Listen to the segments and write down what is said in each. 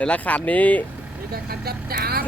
แต่ละคันนี้มีแต่คันจับจ้าบ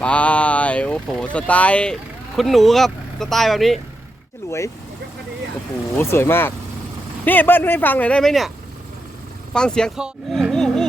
ไปโอ้โหสไตล์คุณหนูครับสไตล์แบบนี้ฉลวยโอ้โหสวยมากพี่เบิ้ลให้ฟังหน่อยได้ไหมเนี่ย ฟังเสียงท่ออู้อู้อู้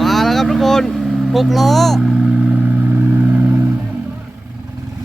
มาแล้วครับทุกคนหกล้อ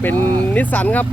เป็นนิสสันครับ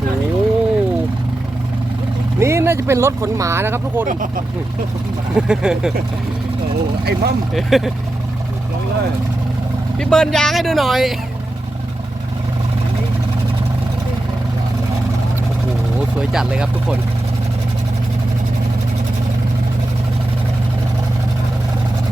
โอ้โห นี่น่าจะเป็นรถขนหมานะครับทุกคน โอ้โหไอ้มั่มลงเลยพี่เบิร์นยางให้ดูหน่อย โอ้โห สวยจัดเลยครับทุกคน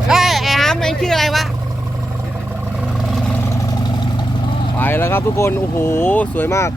เฮ้ย ไอ้ฮามเองชื่ออะไรวะ ไปแล้วครับทุกคน โอ้โห สวยมาก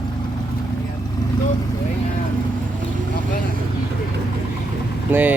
สวยงามขับเลยนะ นี่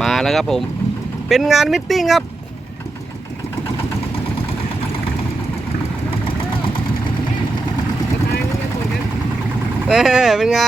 มาแล้วครับผม เป็นงานมิทติ้งครับ เอ้เป็นไง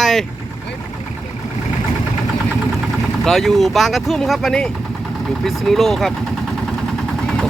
เราอยู่บางกระทุ่มครับวันนี้ อยู่พิษณุโลกครับ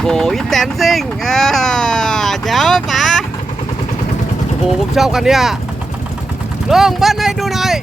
โอ้โหอีแตนซิ่งอ่าเจ้าป๋าโอ้โห ผมชอบคันเนี้ยลงบิ้ลให้ดูหน่อย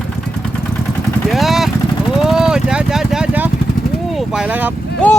เดี๋ยวโอ้เจ้าเจ้าเจ้าเจ้าโอ้ไปแล้วครับโอ้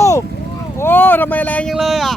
โอ้ทำไมแรงยังเลยอะ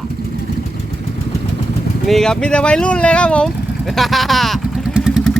นี่ครับมีแต่วัยรุ่นเลยครับผม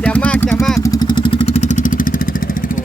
แจ่มมากแจ่มมากโอ้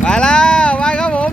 ไปแล้วไปครับผม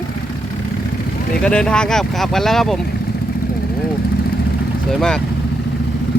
นี่ก็เดินทางครับขับกันแล้วครับผม สวยมาก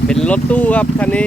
เป็นรถตู้ครับคันนี้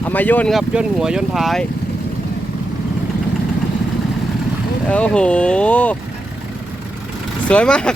เอามาย่นครับย่นหัวย่นท้าย โอ้โห สวยมาก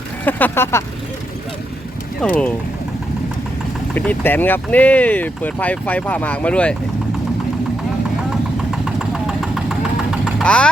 โอ้โห เป็นอีแตนครับนี่เปิดไฟไฟผ่าหมากมาด้วยอะ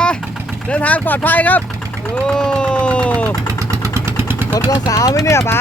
เดินทางปลอดภัยครับ โอ้คนสาวๆไหมเนี่ยป๋า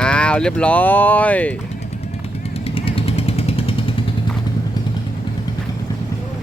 อ้าวเรียบร้อย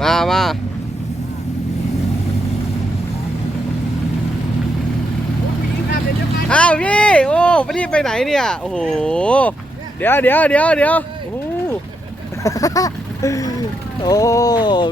มามาอ้าวพี่ โอ้ไปรีบไปไหนเนี่ย โอ้โห เดี๋ยวเดี๋ยวเดี๋ยวเดี๋ยวโอ้โหโอ้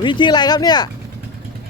พี่ชื่ออะไรครับเนี่ย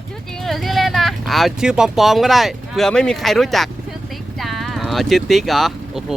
ชื่อจริงหรือชื่อเล่นนะเอาชื่อปลอมๆก็ได้ เผื่อไม่มีใครรู้จัก ชื่อติ๊กจ้า อ๋อ ชื่อติ๊กเหรอ โอ้โห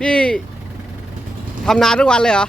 พี่ทำนานทุกวันเลยเหรอ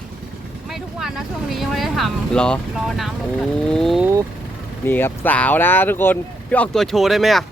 ไม่ทุกวันนะช่วงนี้ยังไม่ได้ทเหรอำรอน้ำลโอ้งก่อนนี่ครับสาวนะทุกคน พี่ออกตัวโชว์ได้ไหมอะ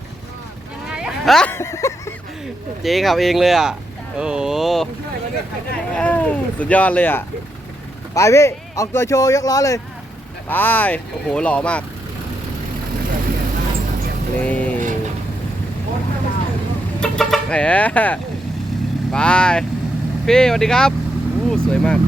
ยังไงอะฮะเจ๊ขับเองเลยอะ โอ้โหสุดยอดเลยอะ ไปพี่ ออกตัวโชว์ยกล้อเลย ไป โอ้โห หล่อมาก นี่แหม ไปพี่สวัสดีครับอู้สวยมาก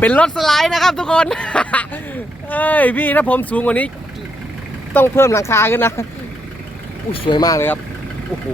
เป็นรถสไลด์นะครับทุกคน เอ้ยพี่ถ้าผมสูงกว่านี้ ต้องเพิ่มหลังคาขึ้นนะอู้สวยมากเลยครับโอ้โห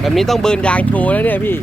แบบนี้ต้องเบิร์นยางโชว์แล้วเนี่ยพี่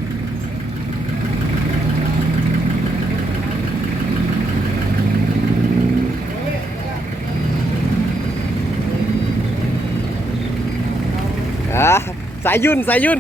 อะสายยุ่นสายยุ่น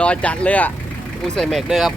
รอจัดเลยอะอูใส่แม็กด้วยครับ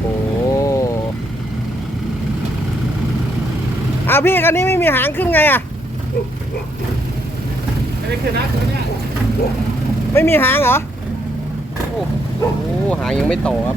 โอ้เอาพี่คันนี้ไม่มีหางขึ้นไงอะไอ้คือนักตัวเนี้ยไม่มีหางเหรอโอ้โหหางยังไม่โตครับ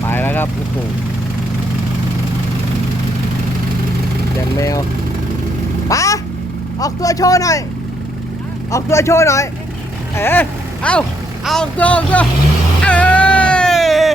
ไปแล้วครับโอ้โห แมวป้าออกตัวโชว์หน่อย ออกตัวโชว์หน่อย เอ๋เอาเอาออกตัวออกตัวเอ้ย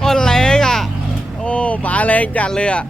โอ้แรงอะ โอ้ป๋าแรงจัดเลยอะ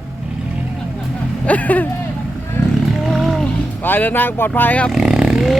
ไปเดินทางปลอดภัยครับ โอ้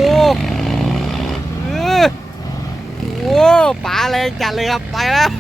โอ้ป๋าแรงจัดเลยครับ ไปแล้ว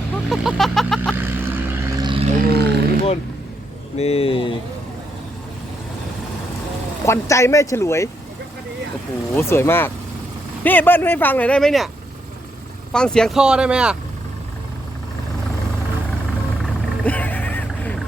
โอ้ทุกคน นี่ ขวัญใจแม่ฉลวย โอ้โห สวยมาก พี่เบิ้ลให้ฟังหน่อยได้ไหมเนี่ย ฟังเสียงท่อได้ไหมอะ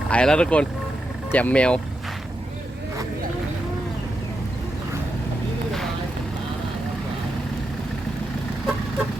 ไปแล้วทุกคน แจ่มแมว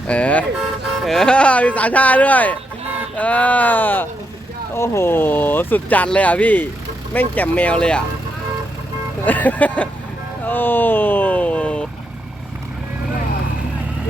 เออเออมีสาชาด้วย เออ โอ้โห สุดจัดเลยอะพี่ แม่งแจ่มแมวเลยอะ โอ้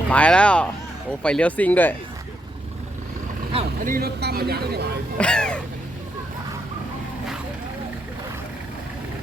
ไปแล้ว โอ้ไฟเลี้ยวซิ่งด้วย อ้าวอันนี้รถตั้มอันนี้ตัวนี้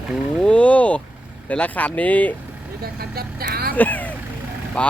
โอ้แต่ละคันนี้มีแต่คันจับจ้าไป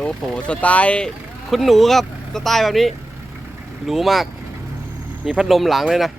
โอ้โห สไตล์คุณหนูครับ สไตล์แบบนี้หรูมาก มีพัดลมหลังเลยนะ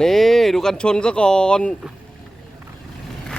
นี่ดูกันชนซะก่อน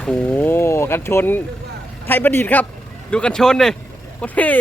โอ้กันชน ไทยประดิษฐ์ครับ ดูกันชนเลยโคตรเท่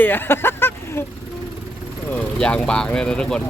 เออยางบางเลยนะทุกคน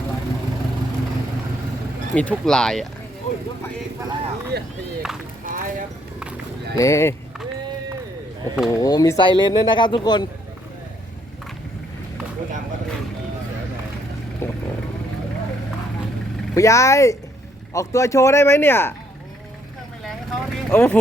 มีทุกลายอะนี่โอ้โห มีไซเรนด้วยนะครับทุกคนโอ้โห ผู้ใหญ่ออกตัวโชว์ได้ไหมเนี่ย โอ้โห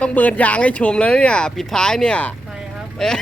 ต้องเบิร์นยางให้ชมแล้วเนี่ย ปิดท้ายเนี่ยใช่ครับเอ๊ะ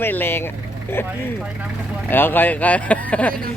ไม่แรงอะไฟไฟน้ำขบวนแล้วค่อยค่อย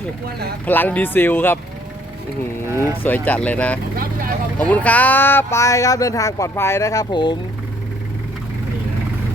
ขบวนเหรอครับพลังดีเซลครับอื้อหือสวยจัดเลยนะ ขอบคุณครับ ไปครับเดินทางปลอดภัยนะครับผม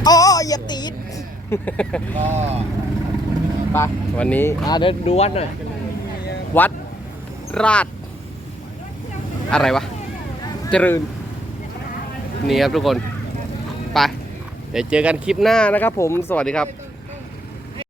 อ๋ออย่าตีดก็ไปวันนี้อ่าเดินดูวัดหน่อย วัดราช อะไรวะ เจริญ นี่ครับทุกคน ไป เดี๋ยวเจอกันคลิปหน้านะครับผม สวัสดีครับ